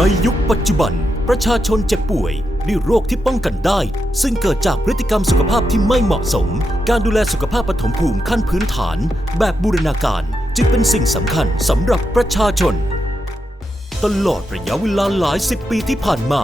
ในยุคปัจจุบัน ประชาชนเจ็บป่วยด้วยโรคที่ป้องกันได้ ซึ่งเกิดจากพฤติกรรมสุขภาพที่ไม่เหมาะสม การดูแลสุขภาพปฐมภูมิขั้นพื้นฐาน แบบบูรณาการจึงเป็นสิ่งสำคัญสำหรับประชาชน ตลอดระยะเวลาหลายสิบปีที่ผ่านมา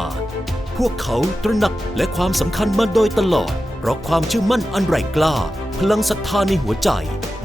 พวกเขาตระหนักและความสำคัญมาโดยตลอด เพราะความเชื่อมั่นอันแรงกล้า พลังศรัทธาในหัวใจ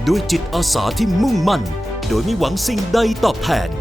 ด้วยจิตอาสาที่มุ่งมั่น โดยไม่หวังสิ่งใดตอบแทน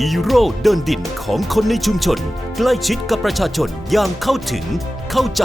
ฮีโร่เดินดินของคนในชุมชน ใกล้ชิดกับประชาชนอย่างเข้าถึง เข้าใจ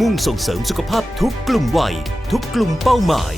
มุ่งส่งเสริมสุขภาพทุกกลุ่มวัย ทุกกลุ่มเป้าหมาย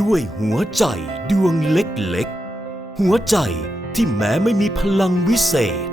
ด้วยหัวใจดวงเล็กๆ หัวใจที่แม้ไม่มีพลังวิเศษ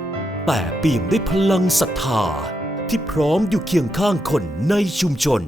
แต่เปี่ยมด้วยพลังศรัทธา ที่พร้อมอยู่เคียงข้างคนในชุมชน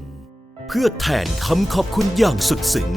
เพื่อแทนคำขอบคุณอย่างสุดซึ้ง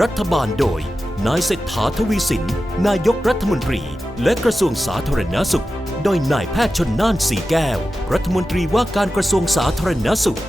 รัฐบาลโดย นายเศรษฐาทวีสิน นายกรัฐมนตรี และกระทรวงสาธารณสุข โดยนายแพทย์ชนน่านสีแก้ว รัฐมนตรีว่าการกระทรวงสาธารณสุข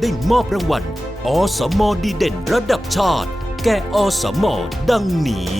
ได้มอบรางวัล อสมดีเด่นระดับชาติ แก่อสมดังนี้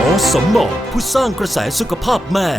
อสมผู้สร้างกระแสสุขภาพแม่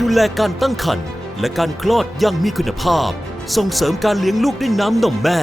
ดูแลการตั้งครรภ์และการคลอดอย่างมีคุณภาพ ส่งเสริมการเลี้ยงลูกด้วยน้ำนมแม่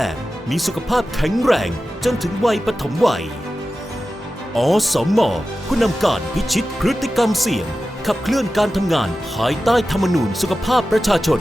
มีสุขภาพแข็งแรงจนถึงวัยปฐมวัย อสมผู้นำการพิชิตพฤติกรรมเสี่ยง ขับเคลื่อนการทำงานภายใต้ธรรมนูญสุขภาพประชาชน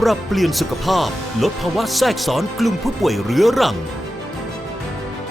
ปรับเปลี่ยนสุขภาพ ลดภาวะแทรกซ้อนกลุ่มผู้ป่วยเรื้อรัง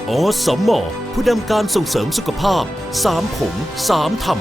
อสมผู้นำการส่งเสริมสุขภาพสามผงสามธรรม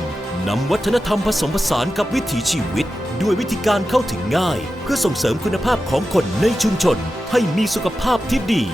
นำวัฒนธรรมผสมผสานกับวิถีชีวิต ด้วยวิธีการเข้าถึงง่าย เพื่อส่งเสริมคุณภาพของคนในชุมชนให้มีสุขภาพที่ดี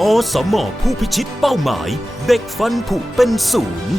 อสมผู้พิชิตเป้าหมาย เด็กฟันผุเป็นศูนย์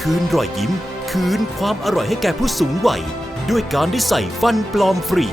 คืนรอยยิ้ม คืนความอร่อยให้แก่ผู้สูงวัย ด้วยการได้ใส่ฟันปลอมฟรี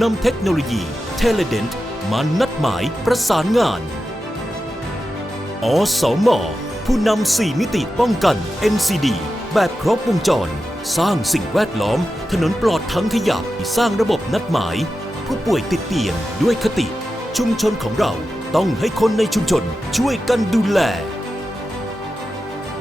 นำเทคโนโลยีเทเลเดนต์มานัดหมายประสานงาน อสมผู้นำ4มิติป้องกัน NCD แบบครบวงจร สร้างสิ่งแวดล้อม ถนนปลอดทั้งขยะสร้างระบบนัดหมาย ผู้ป่วยติดเตียงด้วยคติ ชุมชนของเรา ต้องให้คนในชุมชนช่วยกันดูแล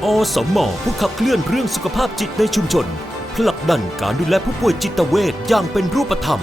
อสมผู้ขับเคลื่อนเรื่องสุขภาพจิตในชุมชนผลักดันการดูแลผู้ป่วยจิตเวชอย่างเป็นรูปธรรม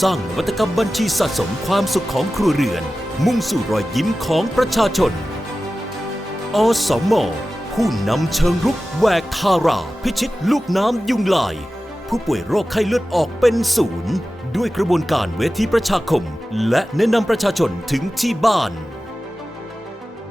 สร้างนวัตกรรมบัญชีสะสมความสุขของครัวเรือน มุ่งสู่รอยยิ้มของประชาชน อสมผู้นำเชิงรุกแหวกทารา พิชิตลูกน้ำยุงลาย ผู้ป่วยโรคไข้เลือดออกเป็นศูนย์ ด้วยกระบวนการเวทีประชาคม และแนะนำประชาชนถึงที่บ้าน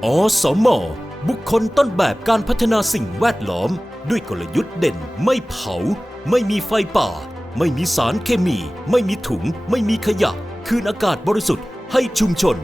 อสมบุคคลต้นแบบการพัฒนาสิ่งแวดล้อม ด้วยกลยุทธ์เด่นไม่เผา ไม่มีไฟป่า ไม่มีสารเคมี ไม่มีถุง ไม่มีขยะ คืนอากาศบริสุทธิ์ให้ชุมชน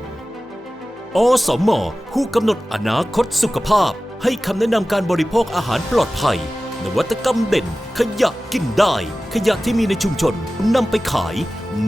อสมผู้กำหนดอนาคตสุขภาพ ให้คำแนะนำการบริโภคอาหารปลอดภัย นวัตกรรมเด่น ขยะกินได้ ขยะที่มีในชุมชนนำไปขาย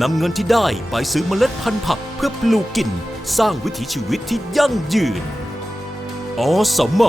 นำเงินที่ได้ไปซื้อเมล็ดพันธุ์ผักเพื่อปลูกกิน สร้างวิถีชีวิตที่ยั่งยืน อสม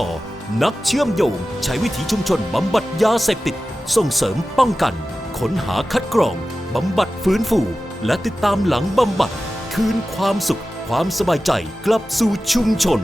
นักเชื่อมโยงใช้วิถีชุมชนบำบัดยาเสพติด ส่งเสริมป้องกันค้นหาคัดกรองบำบัดฟื้นฟู และติดตามหลังบำบัด คืนความสุข ความสบายใจกลับสู่ชุมชน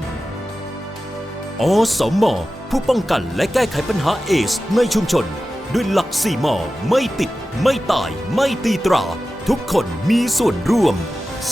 อสมผู้ป้องกันและแก้ไขปัญหาเอสในชุมชน ด้วยหลักสี่มอไม่ติด ไม่ตาย ไม่ตีตรา ทุกคนมีส่วนร่วม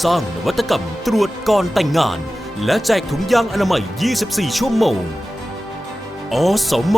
สร้างนวัตกรรมตรวจก่อนแต่งงาน และแจกถุงยางอนามัย 24 ชั่วโมง อสม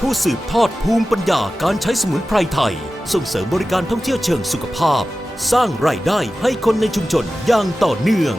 ผู้สืบทอดภูมิปัญญาการใช้สมุนไพรไทย ส่งเสริมบริการท่องเที่ยวเชิงสุขภาพ สร้างรายได้ให้คนในชุมชนอย่างต่อเนื่อง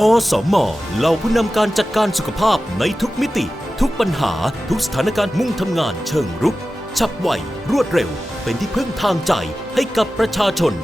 อสมเหล่าผู้นำการจัดการสุขภาพในทุกมิติ ทุกปัญหาทุกสถานการณ์มุ่งทำงานเชิงรุก ฉับไว รวดเร็ว เป็นที่พึ่งทางใจให้กับประชาชน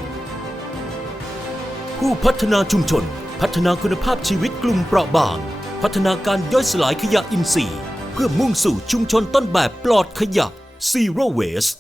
ผู้พัฒนาชุมชน พัฒนาคุณภาพชีวิตกลุ่มเปราะบาง พัฒนาการย่อยสลายขยะอินทรีย์ เพื่อมุ่งสู่ชุมชนต้นแบบปลอดขยะ Zero Waste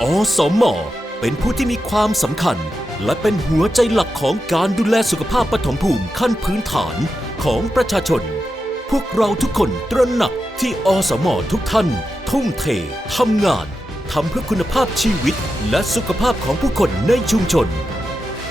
อสมอเป็นผู้ที่มีความสำคัญ และเป็นหัวใจหลักของการดูแลสุขภาพปฐมภูมิขั้นพื้นฐานของประชาชน วกเราทุกคนตระหนักที่อสมทุกท่าน ทุ่มเททำงานทำเพื่อคุณภาพชีวิตและสุขภาพของผู้คนในชุมชน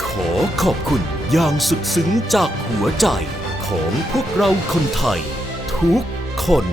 ขอขอบคุณอย่างสุดซึ้งจากหัวใจของพวกเราคนไทย ทุกคน